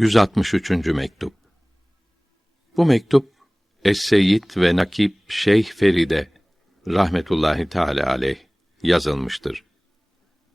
163. mektup. Bu mektup Es-Seyyid ve Nakip Şeyh Feride rahmetullahi teala aleyh yazılmıştır.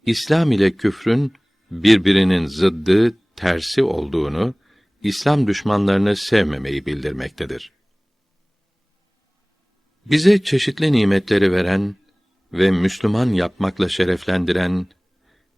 İslam ile küfrün birbirinin zıddı, tersi olduğunu, İslam düşmanlarını sevmemeyi bildirmektedir. Bize çeşitli nimetleri veren ve Müslüman yapmakla şereflendiren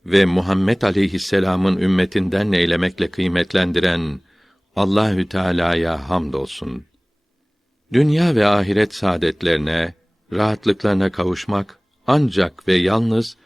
ve Muhammed aleyhisselam'ın ümmetinden eylemekle kıymetlendiren Allahü Teala'ya hamdolsun. Dünya ve ahiret saadetlerine, rahatlıklarına kavuşmak ancak ve yalnız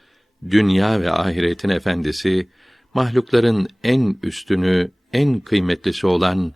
dünya ve ahiretin efendisi, mahlukların en üstünü, en kıymetlisi olan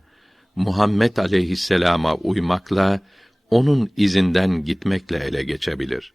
Muhammed aleyhisselama uymakla, onun izinden gitmekle ele geçebilir.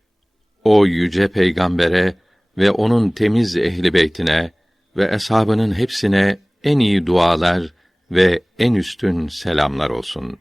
O yüce peygambere ve onun temiz ehli beytine ve eshabının hepsine en iyi dualar ve en üstün selamlar olsun.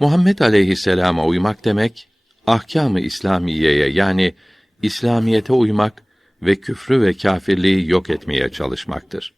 Muhammed aleyhisselama uymak demek ahkâm-ı İslamiyeye yani İslamiyete uymak ve küfrü ve kâfirliği yok etmeye çalışmaktır.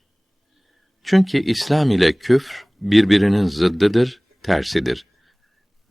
Çünkü İslam ile küfr birbirinin zıddıdır, tersidir.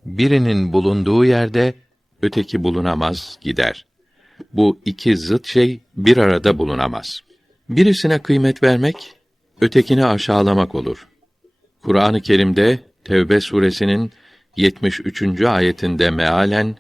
Birinin bulunduğu yerde öteki bulunamaz, gider. Bu iki zıt şey bir arada bulunamaz. Birisine kıymet vermek, ötekini aşağılamak olur. Kur'an-ı Kerim'de Tevbe suresinin 73. ayetinde mealen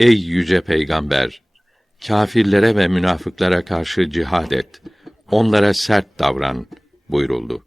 Ey yüce peygamber kâfirlere ve münafıklara karşı cihad et. Onlara sert davran buyuruldu.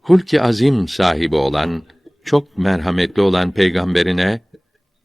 Hulki azim sahibi olan, çok merhametli olan peygamberine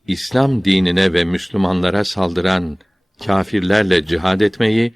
İslam dinine ve Müslümanlara saldıran kâfirlerle cihad etmeyi,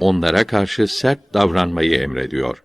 onlara karşı sert davranmayı emrediyor.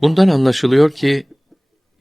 Bundan anlaşılıyor ki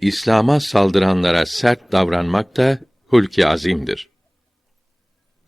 İslam'a saldıranlara sert davranmak da hulki azimdir.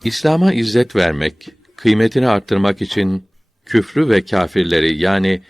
İslam'a izzet vermek, kıymetini arttırmak için küfrü ve kâfirleri yani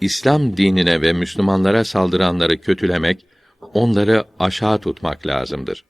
İslam dinine ve Müslümanlara saldıranları kötülemek, onları aşağı tutmak lazımdır.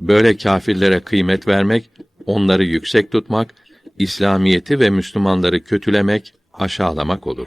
Böyle kâfirlere kıymet vermek, onları yüksek tutmak, İslamiyeti ve Müslümanları kötülemek, aşağılamak olur.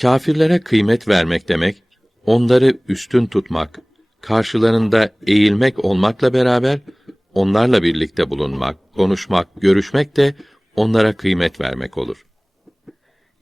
Kâfirlere kıymet vermek demek, onları üstün tutmak, karşılarında eğilmek olmakla beraber onlarla birlikte bulunmak, konuşmak, görüşmek de onlara kıymet vermek olur.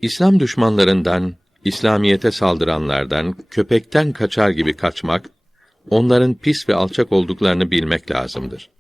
İslam düşmanlarından, İslamiyete saldıranlardan köpekten kaçar gibi kaçmak, onların pis ve alçak olduklarını bilmek lazımdır.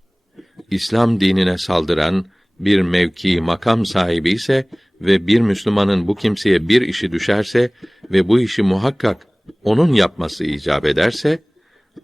İslam dinine saldıran bir mevki, makam sahibi ise ve bir Müslümanın bu kimseye bir işi düşerse ve bu işi muhakkak onun yapması icap ederse,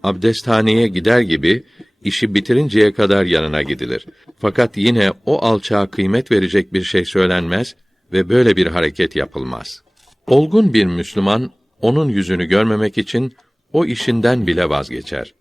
abdesthaneye gider gibi işi bitirinceye kadar yanına gidilir. Fakat yine o alçağa kıymet verecek bir şey söylenmez ve böyle bir hareket yapılmaz. Olgun bir Müslüman onun yüzünü görmemek için o işinden bile vazgeçer.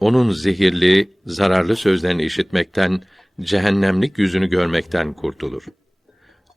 Onun zehirli, zararlı sözlerini işitmekten, cehennemlik yüzünü görmekten kurtulur.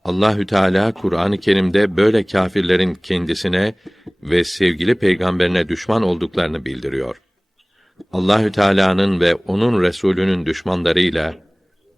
Allahü Teala Kur'an-ı Kerim'de böyle kâfirlerin kendisine ve sevgili peygamberine düşman olduklarını bildiriyor. Allahü Teala'nın ve onun Resulünün düşmanlarıyla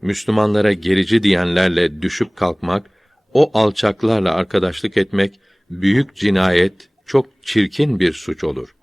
Müslümanlara gerici diyenlerle düşüp kalkmak, o alçaklarla arkadaşlık etmek büyük cinayet, çok çirkin bir suç olur.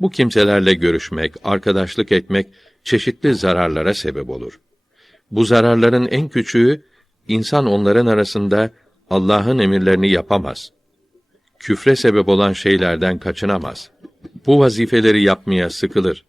Bu kimselerle görüşmek, arkadaşlık etmek çeşitli zararlara sebep olur. Bu zararların en küçüğü insan onların arasında Allah'ın emirlerini yapamaz. Küfre sebep olan şeylerden kaçınamaz. Bu vazifeleri yapmaya sıkılır.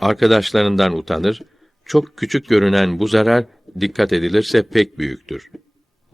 Arkadaşlarından utanır. Çok küçük görünen bu zarar dikkat edilirse pek büyüktür.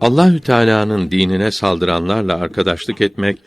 Allahü Teala'nın dinine saldıranlarla arkadaşlık etmek,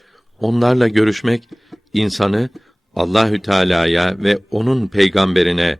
onlarla görüşmek insanı Allahü Teala'ya ve onun peygamberine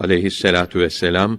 aleyhisselatu vesselam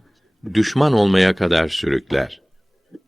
düşman olmaya kadar sürükler.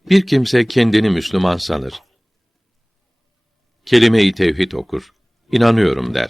Bir kimse kendini Müslüman sanır. Kelime-i tevhid okur. İnanıyorum der.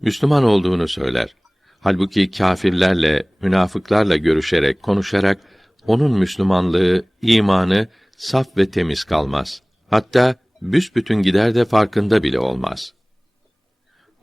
Müslüman olduğunu söyler. Halbuki kâfirlerle, münafıklarla görüşerek, konuşarak onun Müslümanlığı, imanı saf ve temiz kalmaz. Hatta büsbütün gider de farkında bile olmaz.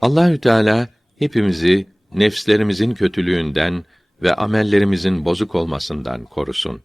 Allahü Teala hepimizi nefslerimizin kötülüğünden ve amellerimizin bozuk olmasından korusun.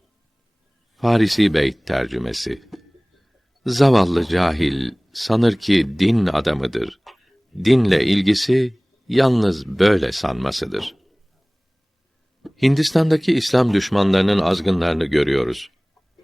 Farisi Beyt tercümesi Zavallı cahil, sanır ki din adamıdır. Dinle ilgisi yalnız böyle sanmasıdır. Hindistan'daki İslam düşmanlarının azgınlarını görüyoruz.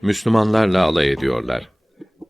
Müslümanlarla alay ediyorlar.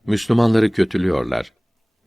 Müslümanları kötülüyorlar.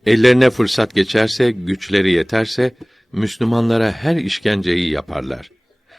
Ellerine fırsat geçerse, güçleri yeterse Müslümanlara her işkenceyi yaparlar.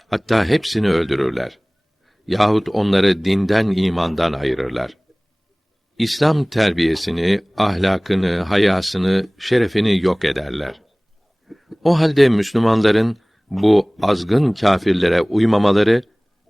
Hatta hepsini öldürürler. Yahut onları dinden imandan ayırırlar. İslam terbiyesini, ahlakını, hayasını, şerefini yok ederler. O halde Müslümanların bu azgın kâfirlere uymamaları,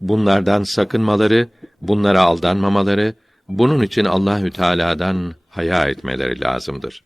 bunlardan sakınmaları, bunlara aldanmamaları, bunun için Allahü Teala'dan haya etmeleri lazımdır.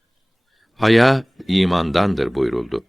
Haya imandandır buyuruldu.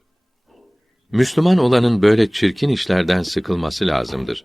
Müslüman olanın böyle çirkin işlerden sıkılması lazımdır.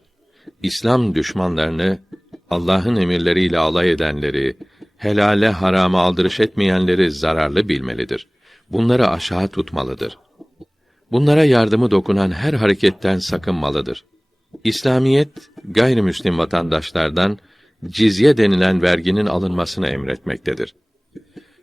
İslam düşmanlarını, Allah'ın emirleriyle alay edenleri, helale harama aldırış etmeyenleri zararlı bilmelidir. Bunları aşağı tutmalıdır. Bunlara yardımı dokunan her hareketten sakınmalıdır. İslamiyet gayrimüslim vatandaşlardan cizye denilen verginin alınmasını emretmektedir.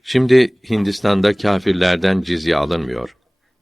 Şimdi Hindistan'da kâfirlerden cizye alınmıyor.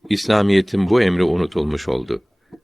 İslamiyetin bu emri unutulmuş oldu.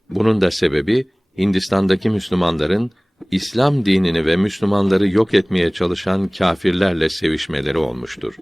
Bunun da sebebi Hindistan'daki Müslümanların İslam dinini ve Müslümanları yok etmeye çalışan kâfirlerle sevişmeleri olmuştur.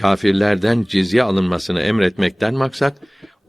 Kâfirlerden cizye alınmasını emretmekten maksat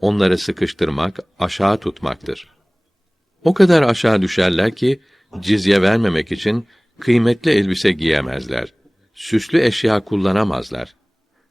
onları sıkıştırmak, aşağı tutmaktır. O kadar aşağı düşerler ki cizye vermemek için kıymetli elbise giyemezler. Süslü eşya kullanamazlar.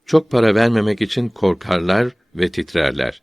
Çok para vermemek için korkarlar ve titrerler.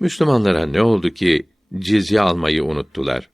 Müslümanlara ne oldu ki cizye almayı unuttular?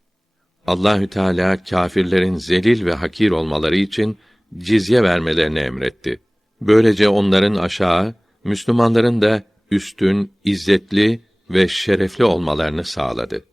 Allahü Teala kâfirlerin zelil ve hakir olmaları için cizye vermelerini emretti. Böylece onların aşağı, Müslümanların da üstün, izzetli ve şerefli olmalarını sağladı.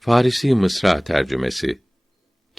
Farisi Mısra tercümesi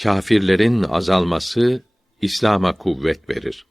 Kâfirlerin azalması İslam'a kuvvet verir.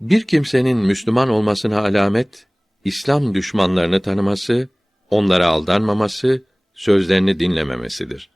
Bir kimsenin Müslüman olmasına alamet İslam düşmanlarını tanıması, onlara aldanmaması, sözlerini dinlememesidir.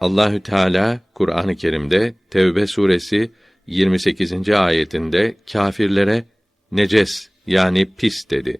Allahü Teala Kur'an-ı Kerim'de Tevbe suresi 28. ayetinde kâfirlere neces yani pis dedi.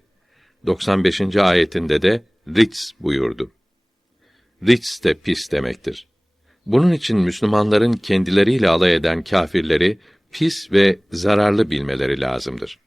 95. ayetinde de rits buyurdu. Rits de pis demektir. Bunun için Müslümanların kendileriyle alay eden kâfirleri pis ve zararlı bilmeleri lazımdır.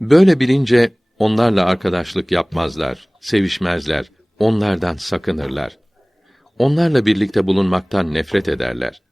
Böyle bilince onlarla arkadaşlık yapmazlar, sevişmezler, onlardan sakınırlar. Onlarla birlikte bulunmaktan nefret ederler.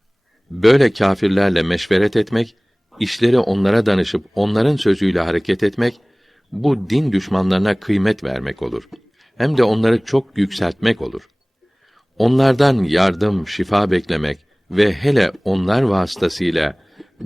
Böyle kâfirlerle meşveret etmek, işleri onlara danışıp onların sözüyle hareket etmek, bu din düşmanlarına kıymet vermek olur. Hem de onları çok yükseltmek olur. Onlardan yardım, şifa beklemek ve hele onlar vasıtasıyla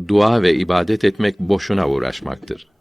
dua ve ibadet etmek boşuna uğraşmaktır.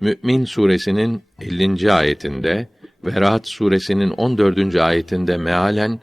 Mü'min suresinin 50. ayetinde ve Rahat suresinin 14. ayetinde mealen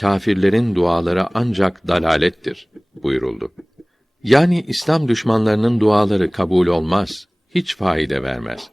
kâfirlerin duaları ancak dalalettir buyuruldu. Yani İslam düşmanlarının duaları kabul olmaz, hiç faide vermez.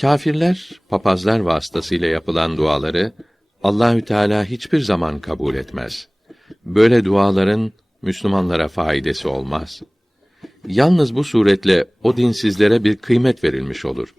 Kâfirler papazlar vasıtasıyla yapılan duaları Allahü Teala hiçbir zaman kabul etmez. Böyle duaların Müslümanlara faydası olmaz. Yalnız bu suretle o dinsizlere bir kıymet verilmiş olur.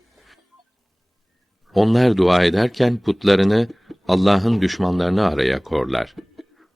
Onlar dua ederken putlarını Allah'ın düşmanlarını araya korlar.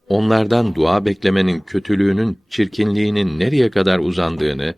Onlardan dua beklemenin kötülüğünün, çirkinliğinin nereye kadar uzandığını,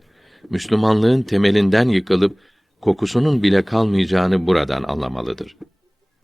Müslümanlığın temelinden yıkılıp kokusunun bile kalmayacağını buradan anlamalıdır.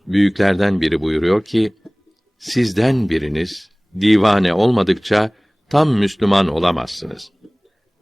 Büyüklerden biri buyuruyor ki, sizden biriniz divane olmadıkça tam Müslüman olamazsınız.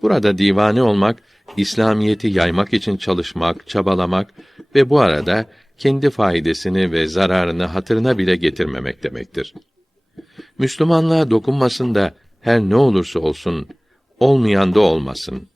Burada divane olmak, İslamiyeti yaymak için çalışmak, çabalamak ve bu arada kendi faydasını ve zararını hatırına bile getirmemek demektir. Müslümanlığa dokunmasın da her ne olursa olsun, olmayan da olmasın.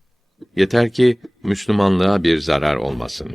Yeter ki Müslümanlığa bir zarar olmasın.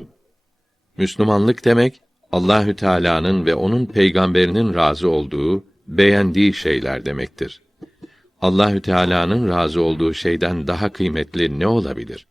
Müslümanlık demek Allahü Teala'nın ve onun peygamberinin razı olduğu, beğendiği şeyler demektir. Allahü Teala'nın razı olduğu şeyden daha kıymetli ne olabilir?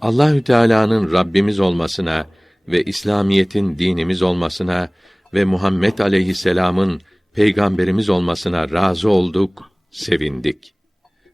Allahü Teala'nın Rabbimiz olmasına ve İslamiyetin dinimiz olmasına ve Muhammed aleyhisselam'ın peygamberimiz olmasına razı olduk, sevindik.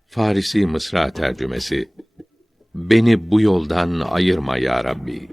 Farisi Mısra tercümesi beni bu yoldan ayırma ya Rabbi.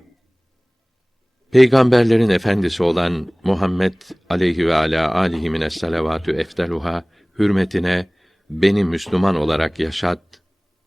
Peygamberlerin efendisi olan Muhammed aleyhi ve ala alihi mine salavatü efteluha hürmetine beni Müslüman olarak yaşat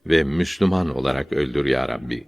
ve Müslüman olarak öldür ya Rabbi.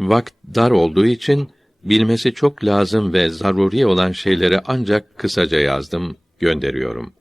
Vakt dar olduğu için bilmesi çok lazım ve zaruri olan şeyleri ancak kısaca yazdım, gönderiyorum.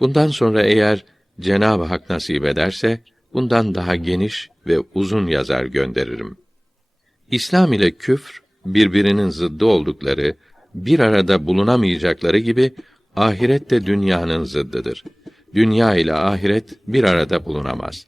Bundan sonra eğer Cenab-ı Hak nasip ederse bundan daha geniş ve uzun yazar gönderirim. İslam ile küfr birbirinin zıddı oldukları, bir arada bulunamayacakları gibi ahiret de dünyanın zıddıdır. Dünya ile ahiret bir arada bulunamaz.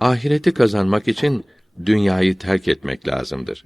Ahireti kazanmak için dünyayı terk etmek lazımdır.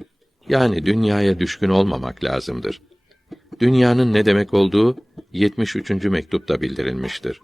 Yani dünyaya düşkün olmamak lazımdır. Dünyanın ne demek olduğu 73. mektupta bildirilmiştir.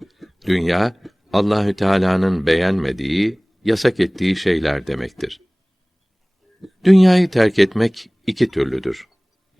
Dünya Allahü Teala'nın beğenmediği, yasak ettiği şeyler demektir. Dünyayı terk etmek iki türlüdür.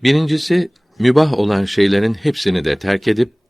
Birincisi mübah olan şeylerin hepsini de terk edip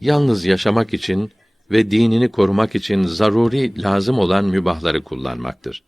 yalnız yaşamak için ve dinini korumak için zaruri lazım olan mübahları kullanmaktır.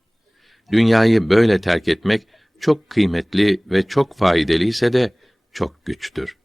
Dünyayı böyle terk etmek çok kıymetli ve çok faydalı ise de çok güçtür.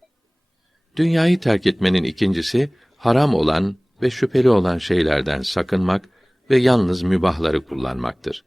Dünyayı terk etmenin ikincisi haram olan ve şüpheli olan şeylerden sakınmak ve yalnız mübahları kullanmaktır.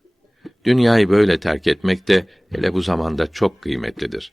Dünyayı böyle terk etmek de hele bu zamanda çok kıymetlidir.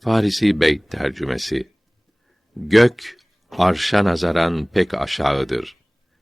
Farisi Beyt tercümesi Gök arşa nazaran pek aşağıdır.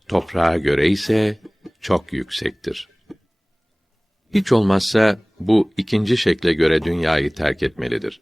Toprağa göre ise çok yüksektir. Hiç olmazsa bu ikinci şekle göre dünyayı terk etmelidir.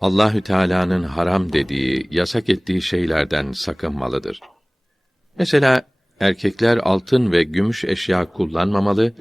Allahü Teala'nın haram dediği, yasak ettiği şeylerden sakınmalıdır. Mesela erkekler altın ve gümüş eşya kullanmamalı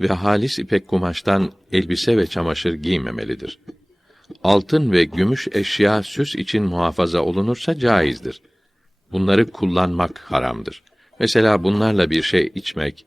ve halis ipek kumaştan elbise ve çamaşır giymemelidir. Altın ve gümüş eşya süs için muhafaza olunursa caizdir. Bunları kullanmak haramdır. Mesela bunlarla bir şey içmek,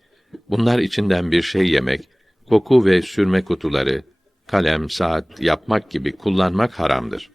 bunlar içinden bir şey yemek, koku ve sürme kutuları, kalem, saat yapmak gibi kullanmak haramdır.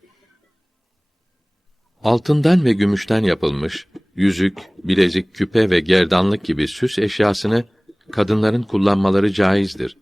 Altından ve gümüşten yapılmış yüzük, bilezik, küpe ve gerdanlık gibi süs eşyasını kadınların kullanmaları caizdir.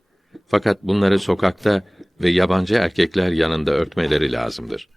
Fakat bunları sokakta ve yabancı erkekler yanında örtmeleri lazımdır.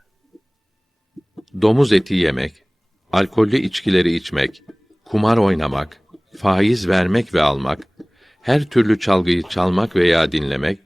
Domuz eti yemek, alkollü içkileri içmek, kumar oynamak, faiz vermek ve almak, her türlü çalgıyı çalmak veya dinlemek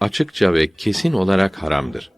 açıkça ve kesin olarak haramdır.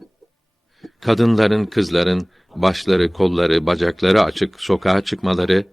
Kadınların, kızların başları, kolları, bacakları açık sokağa çıkmaları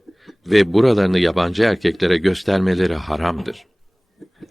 ve buralarını yabancı erkeklere göstermeleri haramdır.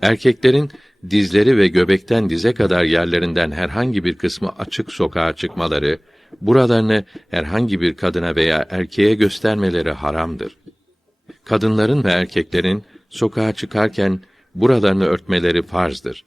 Erkeklerin dizleri ve göbekten dize kadar yerlerinden herhangi bir kısmı açık sokağa çıkmaları, buralarını herhangi bir kadına veya erkeğe göstermeleri haramdır. Kadınların ve erkeklerin sokağa çıkarken buralarını örtmeleri farzdır.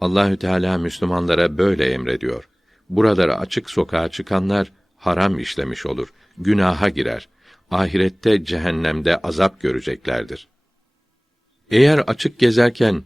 Allahü Teala Müslümanlara böyle emrediyor. Buraları açık sokağa çıkanlar haram işlemiş olur, günaha girer. Ahirette cehennemde azap göreceklerdir. Eğer açık gezerken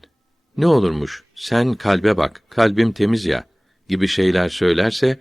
ne olurmuş? Sen kalbe bak, kalbim temiz ya gibi şeyler söylerse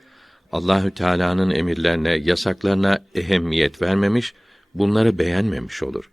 Allahü Teala'nın emirlerine, yasaklarına ehemmiyet vermemiş, bunları beğenmemiş olur.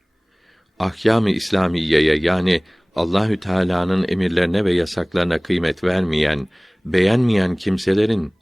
Ahkâm-ı İslamiyeye yani Allahü Teala'nın emirlerine ve yasaklarına kıymet vermeyen, beğenmeyen kimselerin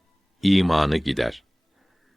imanı gider.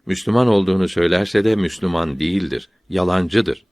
Müslüman olduğunu söylerse de Müslüman değildir, yalancıdır.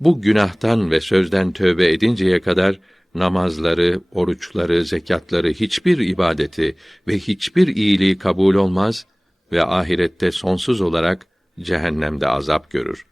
Bu günahtan ve sözden tövbe edinceye kadar namazları, oruçları, zekatları, hiçbir ibadeti ve hiçbir iyiliği kabul olmaz ve ahirette sonsuz olarak cehennemde azap görür.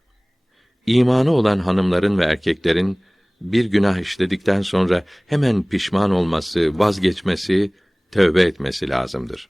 İmanı olan hanımların ve erkeklerin bir günah işledikten sonra hemen pişman olması, vazgeçmesi, tövbe etmesi lazımdır.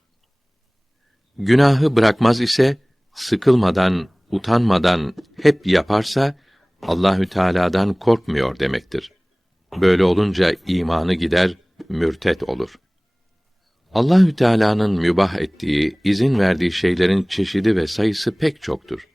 Günahı bırakmaz ise sıkılmadan, utanmadan hep yaparsa Allahü Teala'dan korkmuyor demektir. Böyle olunca imanı gider, mürtet olur. Allahü Teala'nın mübah ettiği, izin verdiği şeylerin çeşidi ve sayısı pek çoktur.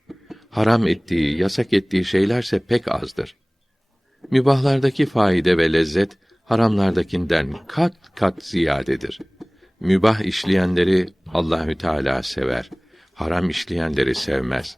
Haram ettiği, yasak ettiği şeylerse pek azdır. Mübahlardaki faide ve lezzet haramlardakinden kat kat ziyadedir. Mübah işleyenleri Allahü Teala sever. Haram işleyenleri sevmez.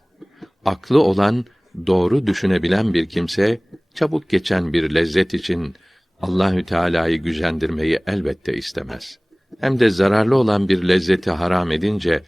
Aklı olan, doğru düşünebilen bir kimse çabuk geçen bir lezzet için Allahü Teala'yı gücendirmeyi elbette istemez. Hem de zararlı olan bir lezzeti haram edince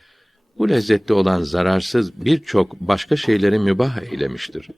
bu lezzetli olan zararsız birçok başka şeyleri mübah eylemiştir.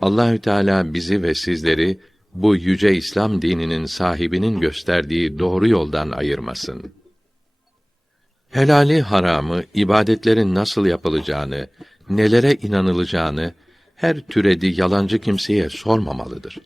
Allahü Teala bizi ve sizleri bu yüce İslam dininin sahibinin gösterdiği doğru yoldan ayırmasın. Helali haramı, ibadetlerin nasıl yapılacağını, nelere inanılacağını her türedi yalancı kimseye sormamalıdır.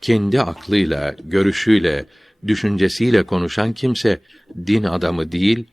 Kendi aklıyla, görüşüyle, düşüncesiyle konuşan kimse din adamı değil,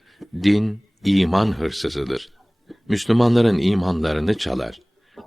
din iman hırsızıdır. Müslümanların imanlarını çalar.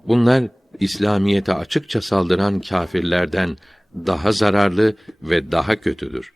Bunlar İslamiyete açıkça saldıran kâfirlerden daha zararlı ve daha kötüdür.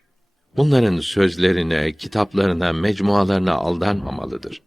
Bunların sözlerine, kitaplarına, mecmualarına aldanmamalıdır.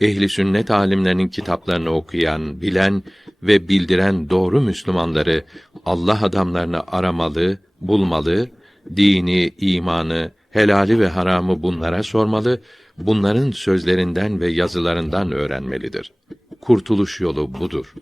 Ehli sünnet alimlerinin kitaplarını okuyan, bilen ve bildiren doğru Müslümanları Allah adamlarını aramalı, bulmalı, dini, imanı, helali ve haramı bunlara sormalı, bunların sözlerinden ve yazılarından öğrenmelidir. Kurtuluş yolu budur.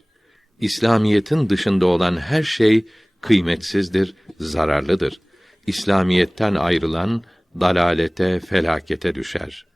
İslamiyetin dışında olan her şey kıymetsizdir, zararlıdır. İslamiyetten ayrılan dalalete, felakete düşer.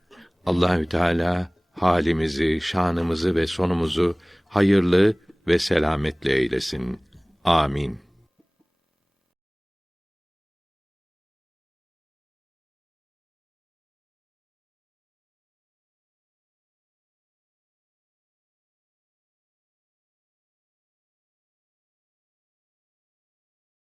Allahü Teala halimizi, şanımızı ve sonumuzu hayırlı ve selametle eylesin. Amin.